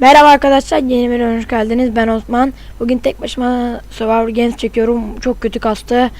Merhaba arkadaşlar yeni bir hoş geldiniz. Ben Osman. Bugün tek başıma Survivor Games çekiyorum. Çok kötü kastı.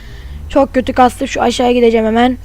Çok kötü kastı. Şu aşağıya gideceğim hemen.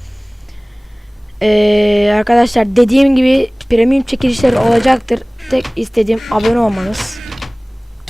Ee, Arkadaşlar dediğim gibi Premium çekilişleri olacaktır. Tek istediğim abone olmanız.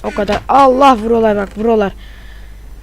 O kadar. Allah vuruyorlar bak vuruyorlar.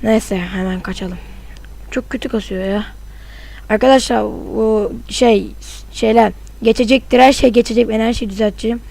Neyse hemen kaçalım. Çok kötü kasıyor ya Arkadaşlar bu şey Şeyler Geçecektir her şey geçecek ben her şeyi düzelteceğim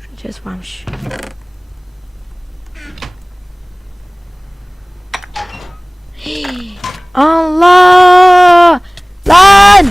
Şu chest varmış Allah! Lan!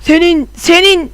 Senin, senin!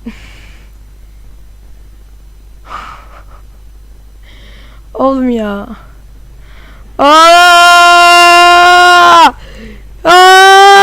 Oğlum ya. Aa! Gol!